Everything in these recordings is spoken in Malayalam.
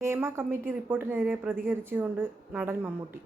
ഹേമ കമ്മിറ്റി റിപ്പോർട്ടിനെതിരെ പ്രതികരിച്ചുകൊണ്ട് നടൻ മമ്മൂട്ടി.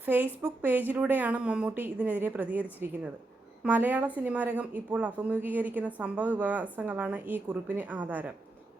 ഫേസ്ബുക്ക് പേജിലൂടെയാണ് മമ്മൂട്ടി ഇതിനെതിരെ പ്രതികരിച്ചിരിക്കുന്നത്. മലയാള സിനിമാരംഗം ഇപ്പോൾ അഭിമുഖീകരിക്കുന്ന സംഭവ വികാസങ്ങളാണ് ഈ കുറിപ്പിന് ആധാരം.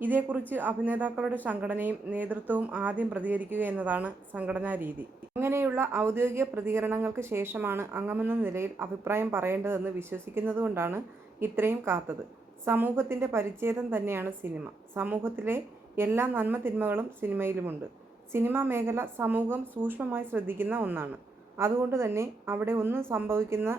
ഇതേക്കുറിച്ച് അഭിനേതാക്കളുടെ സംഘടനയും നേതൃത്വവും ആദ്യം പ്രതികരിക്കുക എന്നതാണ് സംഘടനാ രീതി. ഇങ്ങനെയുള്ള ഔദ്യോഗിക പ്രതികരണങ്ങൾക്ക് ശേഷമാണ് അംഗമെന്ന നിലയിൽ അഭിപ്രായം പറയേണ്ടതെന്ന് വിശ്വസിക്കുന്നതുകൊണ്ടാണ് ഇത്രയും കാത്തത്. സമൂഹത്തിന്റെ പരിച്ഛേദം തന്നെയാണ് സിനിമ. സമൂഹത്തിലെ എല്ലാ നന്മ തിന്മകളും സിനിമയിലുമുണ്ട്. സിനിമാ മേഖല സമൂഹം സൂക്ഷ്മമായി ശ്രദ്ധിക്കുന്ന ഒന്നാണ്. അതുകൊണ്ട് തന്നെ അവിടെ ഒന്നും സംഭവിക്കുന്ന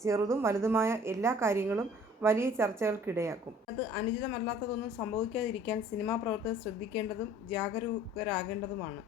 ചെറുതും വലുതുമായ എല്ലാ കാര്യങ്ങളും വലിയ ചർച്ചകൾക്കിടയാക്കും. അത് അനുചിതമല്ലാത്തതൊന്നും സംഭവിക്കാതിരിക്കാൻ സിനിമാ പ്രവർത്തകർ ശ്രദ്ധിക്കേണ്ടതും ജാഗരൂകരാകേണ്ടതുമാണ്.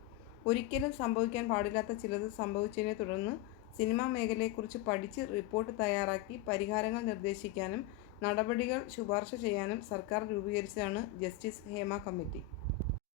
ഒരിക്കലും സംഭവിക്കാൻ പാടില്ലാത്ത ചിലത് സംഭവിച്ചതിനെ തുടർന്ന് സിനിമാ മേഖലയെക്കുറിച്ച് പഠിച്ച് റിപ്പോർട്ട് തയ്യാറാക്കി പരിഹാരങ്ങൾ നിർദ്ദേശിക്കാനും നടപടികൾ ശുപാർശ ചെയ്യാനും സർക്കാർ രൂപീകരിച്ചതാണ് ജസ്റ്റിസ് ഹേമ കമ്മിറ്റി.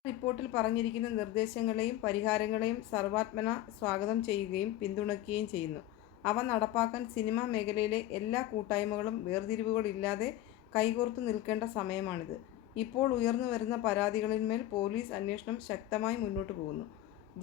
റിപ്പോർട്ടിൽ പറഞ്ഞിരിക്കുന്ന നിർദ്ദേശങ്ങളെയും പരിഹാരങ്ങളെയും സർവാത്മന സ്വാഗതം ചെയ്യുകയും പിന്തുണയ്ക്കുകയും ചെയ്യുന്നു. അവ നടപ്പാക്കാൻ സിനിമാ മേഖലയിലെ എല്ലാ കൂട്ടായ്മകളും വേർതിരിവുകളില്ലാതെ കൈകോർത്തു നിൽക്കേണ്ട സമയമാണിത്. ഇപ്പോൾ ഉയർന്നു വരുന്ന പരാതികളിന്മേൽ പോലീസ് അന്വേഷണം ശക്തമായി മുന്നോട്ടു പോകുന്നു.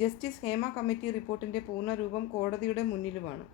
ജസ്റ്റിസ് ഹേമ കമ്മിറ്റി റിപ്പോർട്ടിന്റെ പൂർണരൂപം കോടതിയുടെ മുന്നിലുമാണ്.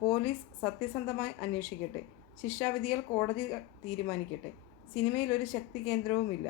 പോലീസ് സത്യസന്ധമായി അന്വേഷിക്കട്ടെ. ശിക്ഷാവിധികൾ കോടതി തീരുമാനിക്കട്ടെ. സിനിമയിൽ ഒരു ശക്തി കേന്ദ്രവുമില്ല.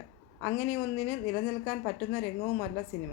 അങ്ങനെ ഒന്നിന് നിലനിൽക്കാൻ പറ്റുന്ന രംഗവുമല്ല സിനിമ.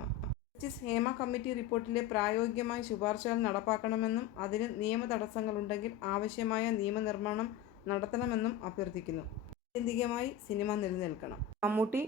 ജസ്റ്റിസ് ഹേമ കമ്മിറ്റി റിപ്പോർട്ടിലെ പ്രായോഗികമായ ശുപാർശകൾ നടപ്പാക്കണമെന്നും അതിന് നിയമ തടസ്സങ്ങളുണ്ടെങ്കിൽ ആവശ്യമായ നിയമനിർമ്മാണം നടത്തണമെന്നും അഭ്യർത്ഥിക്കുന്നു. ആത്യന്തികമായി സിനിമ നിലനിൽക്കണം. മമ്മൂട്ടി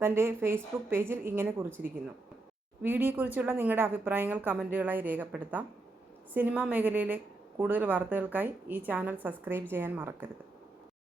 തന്റെ ഫേസ്ബുക്ക് പേജിൽ ഇങ്ങനെ കുറിച്ചിരിക്കുന്നു. വീഡിയോയെക്കുറിച്ചുള്ള നിങ്ങളുടെ അഭിപ്രായങ്ങൾ കമന്റുകളായി രേഖപ്പെടുത്താം. സിനിമാ മേഖലയിലെ കൂടുതൽ വാർത്തകൾക്കായി ഈ ചാനൽ സബ്സ്ക്രൈബ് ചെയ്യാൻ മറക്കരുത്.